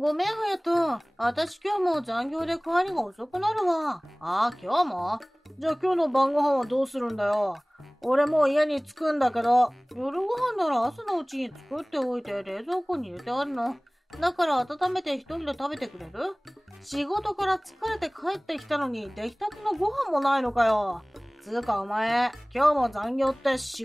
ごめん、隼人。私今日も残業で帰りが遅くなるわ。ああ、今日も？じゃあ今日の晩ご飯はどうするんだよ？俺もう家に着くんだけど、夜ご飯なら朝のうちに作っておいて冷蔵庫に入れてあるの。だから温めて一人で食べてくれる？仕事から疲れて帰ってきたのに出来たてのご飯もないのかよ。つうかお前、今日も残業って仕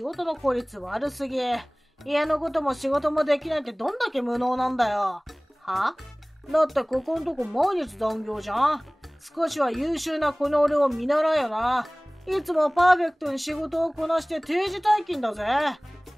事の効率悪すぎ。家のことも仕事もできないってどんだけ無能なんだよ。は？だってここんとこ毎日残業じゃん少しは優秀なこの俺を見習えよな。いつもパーフェクトに仕事をこなして定時退勤だぜ。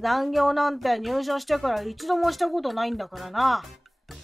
残業なんて入社してから一度もしたことないんだからな。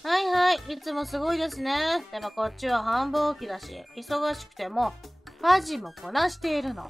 はいはい、いつもすごいですね。でもこっちは繁忙期だし、忙しくても家事もこなしているの。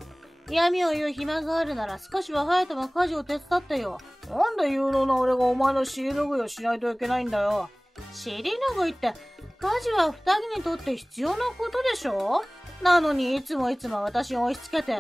嫌味を言う暇があるなら少しは早くも家事を手伝ってよ。なんで有能な俺がお前の尻拭いをしないといけないんだよ。尻拭いって家事は二人にとって必要なことでしょ？なのにいつもいつも私を押し付けて、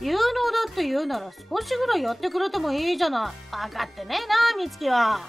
有能だって言うなら少しぐらいやってくれてもいいじゃない。分かってねえな、美月は。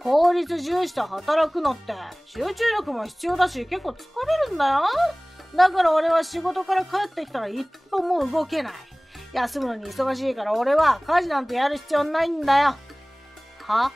効率重視で働くのって集中力も必要だし結構疲れるんだよ。だから俺は仕事から帰ってきたら一歩も動けない。休むのに忙しいから俺は家事なんてやる必要ないんだよ。は？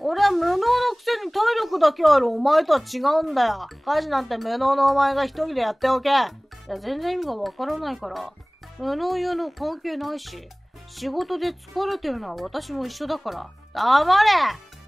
俺は無能のくせに体力だけあるお前とは違うんだよ。家事なんて無能のお前が一人でやっておけ。いや、全然意味がわからないから。無能言うの関係ないし、仕事で疲れてるのは私も一緒だから。黙れ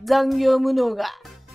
残業無能が。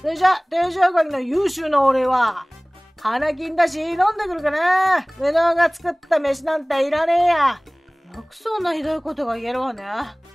それじゃ、定時上がりの優秀な俺は、花金だし飲んでくるかな無能が作った飯なんていらねえや。よくそんなひどいことが言えるわね。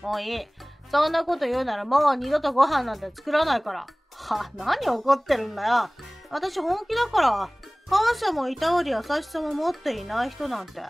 もういい。そんなこと言うならもう二度とご飯なんて作らないから。は、何怒ってるんだよ。私本気だから。感謝もいたわり優しさも持っていない人なんて。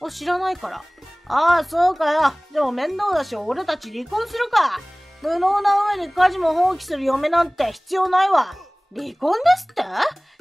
を知らないから。ああ、そうかよ。でも面倒だし、俺たち離婚するか。無能な上に家事も放棄する嫁なんて必要ないわ。離婚ですって？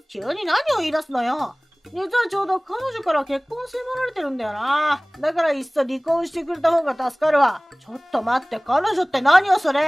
急に何を言い出すのよ。実はちょうど彼女から結婚迫られてるんだよな。だからいっそ離婚してくれた方が助かるわ。ちょっと待って、彼女って何よそれ。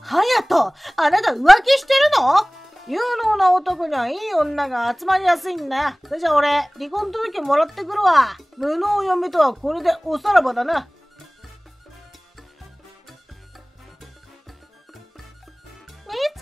ハヤト、あなた浮気してるの？有能な男にはいい女が集まりやすいんだよ。それじゃあ俺、離婚届もらってくるわ。無能嫁とはこれでおさらばだな。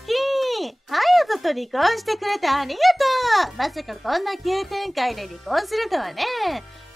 みつきハヤトと離婚してくれてありがとうまさかこんな急展開で離婚するとはね。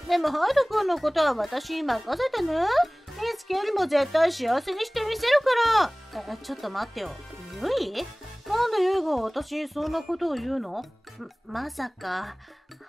でもハヤト君のことは私に任せてね。みつきよりも絶対幸せにしてみせるから。ちょっと待ってよ。ゆいなんでゆいが私にそんなことを言うの？まさか、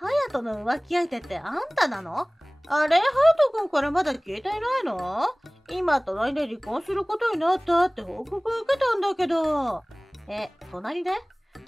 ハヤトの浮気相手ってあんたなの？あれハヤト君からまだ聞いていないの？今、隣で離婚することになったって報告を受けたんだけど。え、隣で？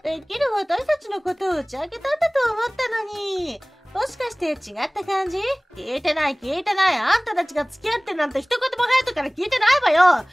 できる私たちのことを打ち明けたんだと思ったのに。もしかして違った感じ？聞いてない聞いてない。あんたたちが付き合ってなんて一言もハヤトから聞いてないわよ。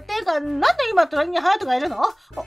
て、ていうか、なんで今隣にハヤトがいるの？本当に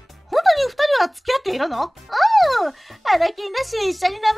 二人は付き合っているの？うん。花金だし一緒に飲もう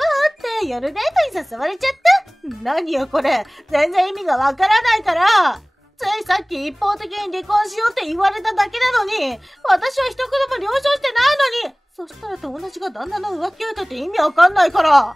って夜デートに誘われちゃった。何よこれ。全然意味がわからないから。ついさっき一方的に離婚しようって言われただけなのに、私は一言も了承してないのに、そしたら友達が旦那の浮気相手って意味わかんないから。あ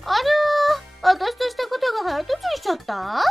ら私としたことがハヤトしちゃった？まあ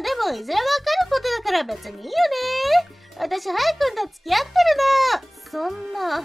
でもいずれわかることだから別にいいよね。私、ハヤくんと付き合ってるの。そんな。悪い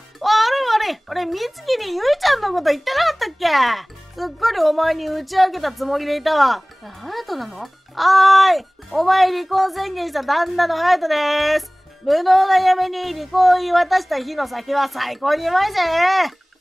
悪い。俺、みつきにゆいちゃんのこと言ってなかったっけ？すっかりお前に打ち明けたつもりでいたわ。ハヤトなの？はーい。お前離婚宣言した旦那のハヤトです。無能な嫁に離婚を言い渡した日の先は最高にうまいぜ。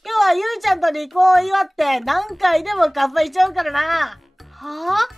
今日はゆいちゃんと離婚を祝って何回でも乾杯しちゃうからな。は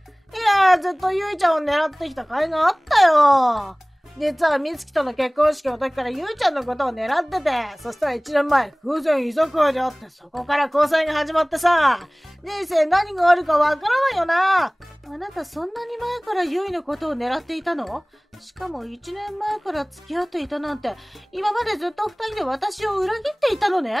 ぁ、いやずっとゆいちゃんを狙ってきた甲斐があったよ。実は美月との結婚式の時からゆいちゃんのことを狙ってて、そしたら1年前、偶然居酒屋で会って、そこから交際が始まってさ、人生何があるかわからないよな。あなたそんなに前からゆいのことを狙っていたの？しかも1年前から付き合っていたなんて、今までずっと2人で私を裏切っていたのね？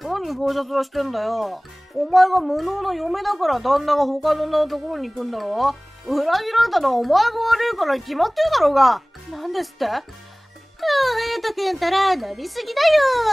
何放射面してんだよ。お前が無能な嫁だから旦那が他の女のところに行くんだろ？裏切られたのはお前が悪いから決まってるだろうが。何ですって？隼人くんたら乗りすぎだ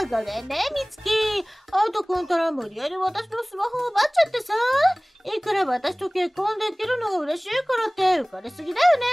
よ。ごめんね、みつき。隼人くんたら無理やり私のスマホを奪っちゃってさ。いくら私と結婚できるのが嬉しいからって浮かれすぎだよね。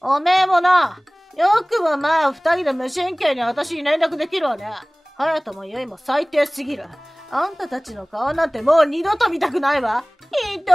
おめえもな。よくもまあ二人で無神経に私に連絡できるわね。隼人もゆいも最低すぎる。あんたたちの顔なんてもう二度と見たくないわ。ひど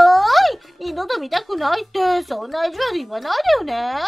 い二度と見たくないって、そんな意地悪言わないでよね。アイ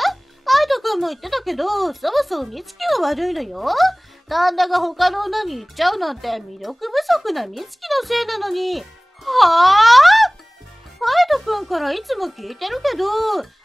ト君も言ってたけど、そもそも美月が悪いのよ。旦那が他の女に行っちゃうなんて魅力不足な美月のせいなのに。はぁハイト君からいつも聞いてるけど、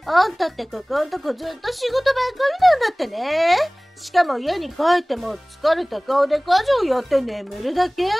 あんたってここんとこずっと仕事ばっかりなんだってね。しかも家に帰っても疲れた顔で家事をやって眠るだけ。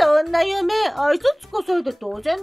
そんな夢、愛想つかされて当然だ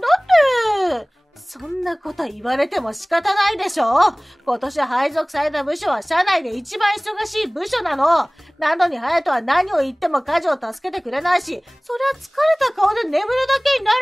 って。そんなこと言われても仕方ないでしょ今年配属された部署は社内で一番忙しい部署なのなのに隼人は何を言っても家事を助けてくれないし、そりゃ疲れた顔で眠るだけになる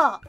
わよ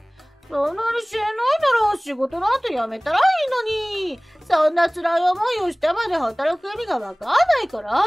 そんなに知らないなら仕事なんて辞めたらいいのに。そんな辛い思いをしてまで働く意味がわかんないから。は？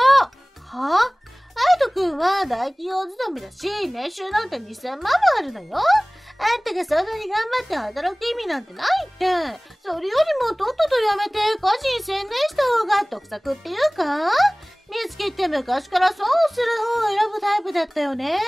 あ隼人君は大企業勤めだし、年収なんて2000万もあるのよ。あんたがそんなに頑張って働く意味なんてないって。それよりもとっとと辞めて個人に専念した方が得策っていうか見つけて昔から損をする方を選ぶタイプだったよね。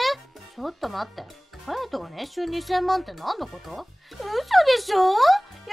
ちょっと待って。隼人が年収2000万って何のこと？嘘でしょ？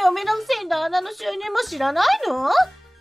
嫁のくせに旦那の収入も知らないの？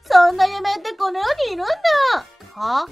そんな夢ってこの世にいるんだ。は？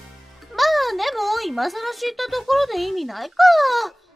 でも、今更知ったところで意味ないか。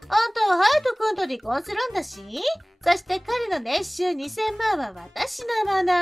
あんたは隼人君と離婚するんだし。そして彼の年収2000万は私のもの。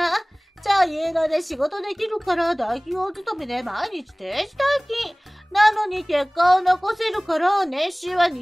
じゃあ家側で仕事できるから大企業勤めで毎日定時退勤。なのに結果を残せるから年収は2000万。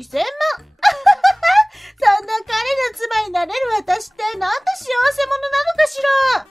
そんな彼の妻になれる私ってなんて幸せ者なのかしら。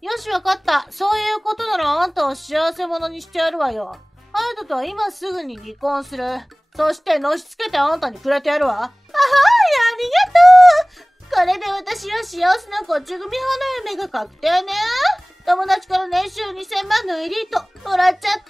よしわかった。そういうことならあんたを幸せ者にしてやるわよ。ハヤトとは今すぐに離婚する。そしてのしつけてあんたにくれてやるわ。あはい、ありがとうこれで私は幸せなこっち組派の夢が確定ね。友達から年収2000万のエリートもらっちゃった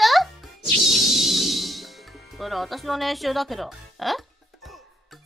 それ私の年収だけど。え？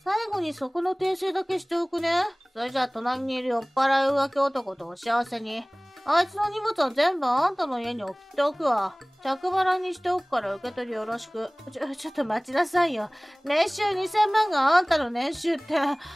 最後にそこの訂正だけしておくね。それじゃあ隣にいる酔っ払い浮気男とお幸せに。あいつの荷物は全部あんたの家に送っておくわ。着払いにしておくから受け取りよろしく。ちょ、ちょっと待ちなさいよ。年収2000万があんたの年収って、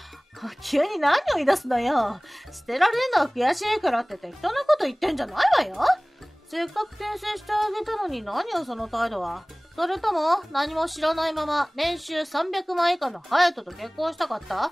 急に何を言い出すのよ。捨てられるのは悔しいからって適当なこと言ってんじゃないわよ。せっかく訂正してあげたのに何よその態度は。それとも何も知らないまま年収300万以下の隼人と結婚したかった？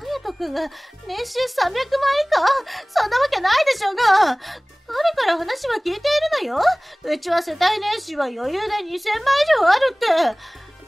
隼人くんが年収300万以下？そんなわけないでしょうが。彼から話は聞いているのよ？うちは世帯年収は余裕で2000万以上あるって。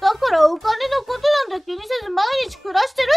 だからお金のことなんて気にせず毎日暮らしてる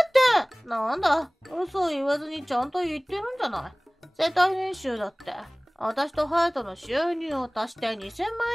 って。なんだ？嘘を言わずにちゃんと言ってるんじゃない？世帯年収だって。私と隼人の収入を足して2000万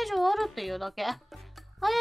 以上あるっていうだけ。隼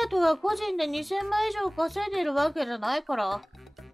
人が個人で2000万以上稼いでるわけじゃないから。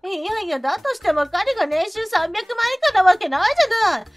いやいや、だとしても彼が年収300万以下なわけないじゃない。隼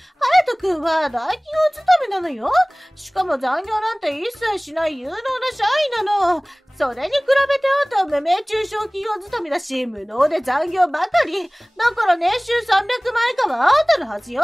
人くんは大企業勤めなのよ。しかも残業なんて一切しない有能な社員なの。それに比べてあんたは無名中小企業勤めだし、無能で残業ばかり。だから年収300万以下はあんたのはずよ。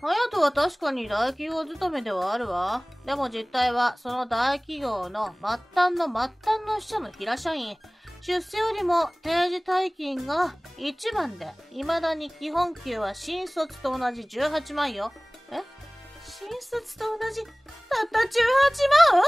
隼人は確かに大企業勤めではあるわ。でも実態はその大企業の末端の末端の支社の平社員。出世よりも定時退勤が1番で、未だに基本給は新卒と同じ18万よ。え？新卒と同じ、たった18万？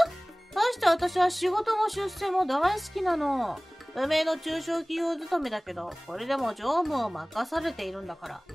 大して私は仕事も出世も大好きなの。無名の中小企業勤めだけど、これでも常務を任されているんだから。常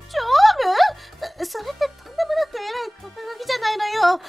務？それってとんでもなく偉い肩書きじゃないのよ。もは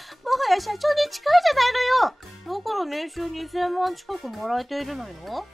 や社長に近いじゃないのよ。だから年収2000万近くもらえているのよ。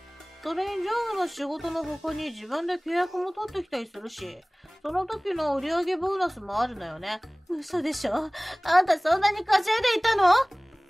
それにジョーの仕事の他に自分で契約も取ってきたりするし、その時の売上ボーナスもあるのよね。嘘でしょ？あんたそんなに稼いでいたの？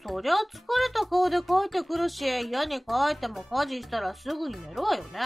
そりゃ疲れた顔で帰ってくるし、家に帰っても家事したらすぐに寝るわよね。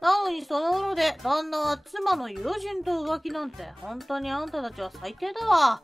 なのにその頃で旦那は妻の友人と浮気なんて本当にあんたたちは最低だわ。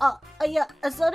あ、いや、それは、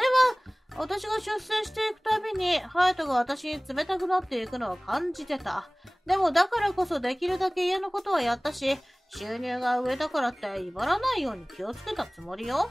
私が出世していくたびに、ハヤトが私に冷たくなっていくのは感じてた。でもだからこそできるだけ家のことはやったし、収入が上だからって威張らないように気をつけたつもりよ。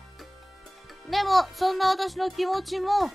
でも、そんな私の気持ちも、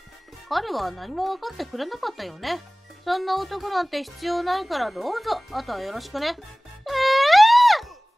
彼は何も分かってくれなかったよね。そんな男なんて必要ないからどうぞ。あとはよろしくね。えー、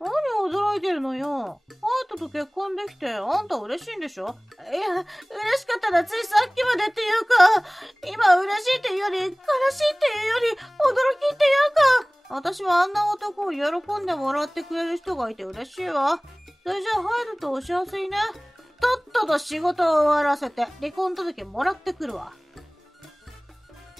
何驚いてるのよ。あんたと結婚できて、あんた嬉しいんでしょ？いや、嬉しかったらついさっきまでっていうか、今嬉しいっていうより、悲しいっていうより、驚きっていうか、私はあんな男を喜んでもらってくれる人がいて嬉しいわ。それじゃあ入るとお幸せにね。とっとと仕事を終わらせて離婚届もらってくるわ。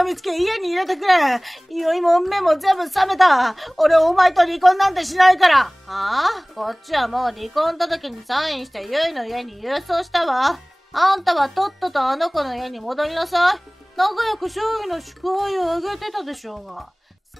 を見つけ家に入れてくれ酔いも目も全部冷めた俺お前と離婚なんてしないからはあ？こっちはもう離婚届にサインしてゆいの家に郵送したわ。あんたはとっととあの子の家に戻りなさい。仲良く勝利の祝杯をあげてたでしょうが。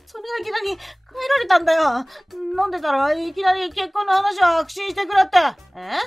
それがいきなり帰られたんだよ。飲んでたらいきなり結婚の話を確信してくれって。え？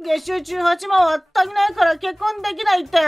月収中8万は足りないから結婚できないって。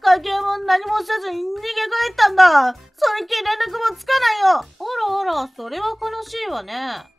会計も何もせずに逃げ帰ったんだ。それっきり連絡もつかないよ。あらあら、それは悲しいわね。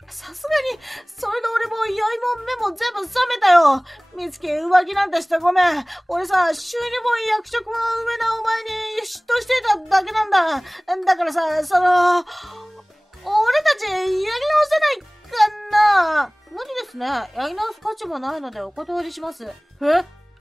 さすがに、それで俺も酔いも目も全部冷めたよ。見つけ浮気なんてしてごめん。俺さ、収入も役職も上なお前に嫉妬してただけなんだ。だからさ、その、俺たちやり直せないかな無理ですね。やり直す価値もないのでお断りします。え？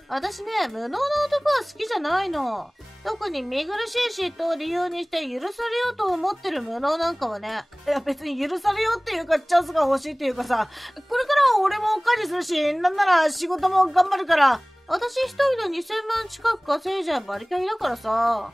私ね、無能な男は好きじゃないの。特に見苦しい嫉妬を理由にして許されようと思ってる無能なんかはね。いや別に許されようっていうかチャンスが欲しいっていうかさ、これからは俺も家事するし、なんなら仕事も頑張るから、私一人で2000万近く稼いじゃバリキャリだからさ。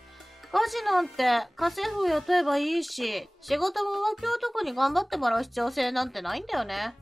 家事なんて家政婦を雇えばいいし、仕事も浮気男に頑張ってもらう必要性なんてないんだよね。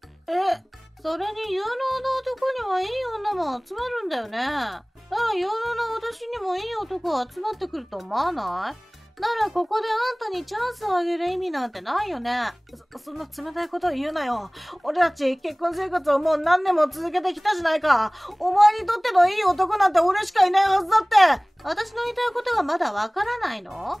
え、それに有能な男にはいい女も集まるんだよね。だから有能な私にもいい男が集まってくると思わない？ならここであんたにチャンスをあげる意味なんてないよね。そ、そんな冷たいことを言うなよ。俺たち結婚生活をもう何年も続けてきたじゃないか。お前にとってのいい男なんて俺しかいないはずだって。私の言いたいことがまだわからないの？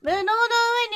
無能な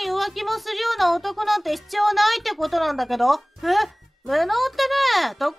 上に浮気もするような男なんて必要ないってことなんだけど。え無能ってね、得意なこ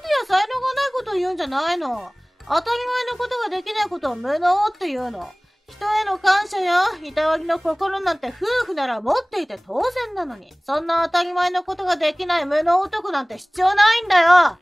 とや才能がないことを言うんじゃないの。当たり前のことができないことを無能って言うの。人への感謝やいたわりの心なんて夫婦なら持っていて当然なのに。そんな当たり前のことができない無能男なんて必要ないんだよ。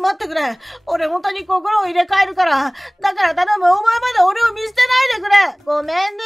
待ってくれ。俺本当に心を入れ替えるから。だから頼む。お前まで俺を見捨てないでくれ。ごめんね。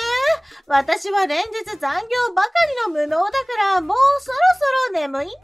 私は連日残業ばかりの無能だから、もうそろそろ眠いんだ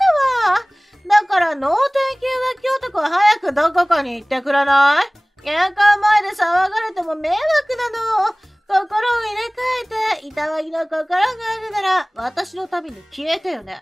わ。だから脳天気浮気男は早くどこかに行ってくれない？玄関前で騒がれても迷惑なの。心を入れ替えて、いたわりの心があるなら、私の旅に消えてよね。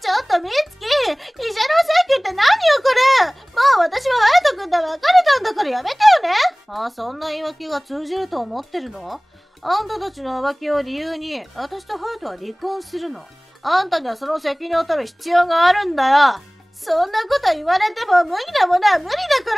ちょっと美月、医者の請求って何よこれもう私は隼人君と別れたんだからやめてよねああ、そんな言い訳が通じると思ってるの？あんたたちの浮気を理由に、私とハヤトは離婚するの？あんたにはその責任を取る必要があるんだよ。そんなこと言われても無理なものは無理だか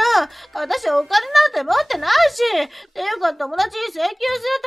ら、私お金なんて持ってないし、っていうか友達に請求する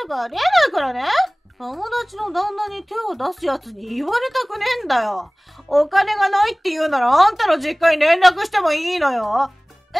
とかありえないからね。友達の旦那に手を出すやつに言われたくねえんだよ。お金がないって言うならあんたの実家に連絡してもいいのよ。え？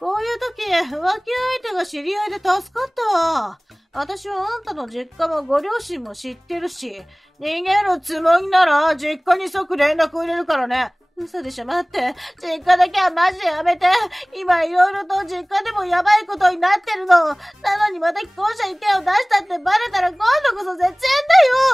こういう時、浮気相手が知り合いで助かったわ。私はあんたの実家もご両親も知ってるし、逃げるつもりなら実家に即連絡を入れるからね。嘘でしょ？待って。実家だけはマジでやめて。今いろいろと実家でもやばいことになってるの。なのにまた既婚者に手を出したってバレたら今度こそ絶縁だ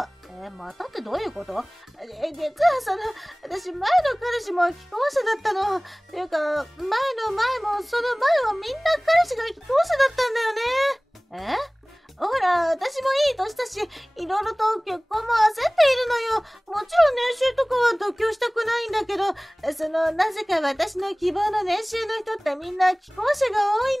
よえー、またってどういうこと？え、実はその、私前の彼氏も既婚者だったの。っていうか、前の前もその前はみんな彼氏が既婚者だったんだよね。え？ほら、私もいい年し、いろいろと結婚も焦っているのよ。もちろん年収とかは度胸したくないんだけど、その、なぜか私の希望の年収の人ってみんな既婚者が多いん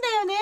だよね。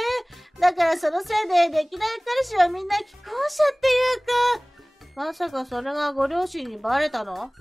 だからそのせいで、歴代彼氏はみんな既婚者っていうか、まさかそれがご両親にバレたの？前の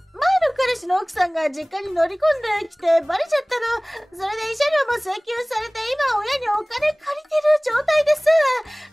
彼氏の奥さんが実家に乗り込んできてバレちゃったの。それで慰謝料も請求されて今親にお金借りてる状態です。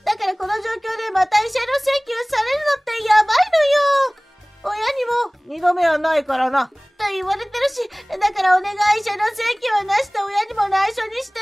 だからこの状況でまた慰謝料請求されるのってやばいのよ。親にも二度目はないからな。と言われてるし、だからお願い慰謝料請求はなしと親にも内緒にして。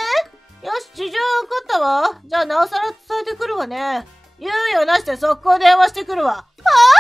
よし、事情わかったわ。じゃあなおさら伝えてくるわね。猶予なしで速攻電話してくるわ。はああ？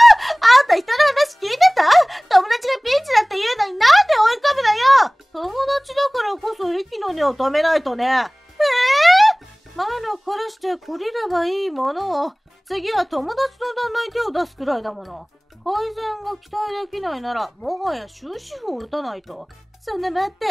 んた人の話聞いてた？友達がピンチだって言うのになんで追い込むのよ？友達だからこそ息の根を止めないとね。ええー、前の彼氏で懲りればいいものを、次は友達の旦那に手を出すくらいだもの。改善が期待できないなら、もはや終止符を打たないと。そんな待って。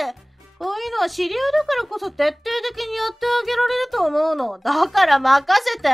こういうのは知り合いだからこそ徹底的にやってあげられると思うの。だから任せて。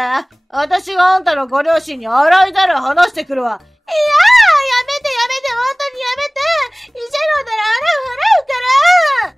私があんたのご両親に洗いざる話してくるわ。いやーやめてやめて本当にやめて慰謝料なら払う払うから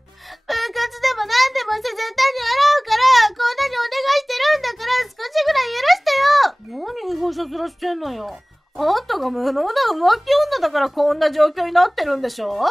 分割でも何でもして絶対に払うからこんなにお願いしてるんだから少しぐらい許してよ何違法者ずらしてんのよ。あんたが無能な浮気女だからこんな状況になってるんでしょ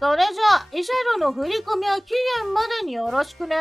それじゃあ、慰謝料の振り込みは期限までによろしくね。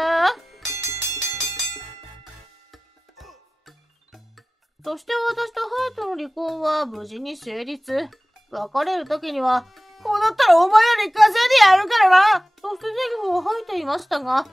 そして私とハヤトの離婚は無事に成立。別れる時には、こうなったらお前より稼いでやるからなと捨て台詞を吐いていましたが、ハ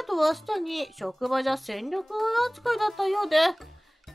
ヤトはすでに職場じゃ戦力扱いだったようで、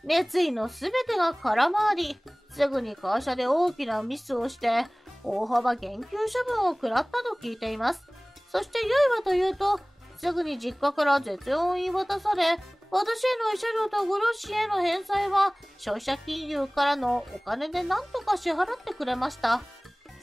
熱意の全てが空回り、すぐに会社で大きなミスをして、大幅減給処分を食らったと聞いています。そしてゆいはというと、すぐに実家から絶音を言い渡され、私への慰謝料とご両親への返済は消費者金融からのお金で何とか支払ってくれました。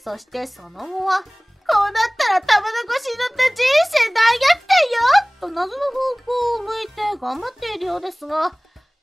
そしてその後は、こうなったら玉の腰に乗った人生大逆転よと謎の方向を向いて頑張っているようですが、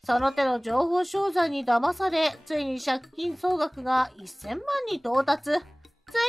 その手の情報商材に騙され、ついに借金総額が1000万に到達。つ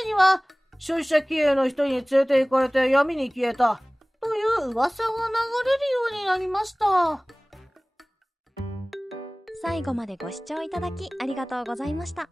いには、消費者金融の人に連れて行かれて闇に消えた。という噂が流れるようになりました。最後までご視聴いただきありがとうございました。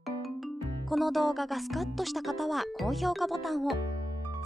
この動画がスカッとした方は高評価ボタンを。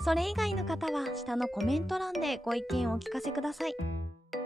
それ以外の方は下のコメント欄でご意見をお聞かせください。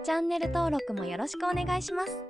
チャンネル登録もよろしくお願いします。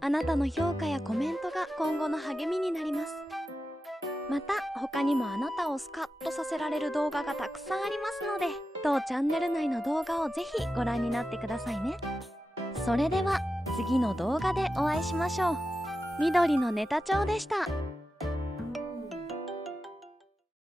あなたの評価やコメントが今後の励みになります。また他にもあなたをスカッとさせられる動画がたくさんありますので当チャンネル内の動画をぜひご覧になってくださいね。それでは次の動画でお会いしましょう。緑のネタ帳でした。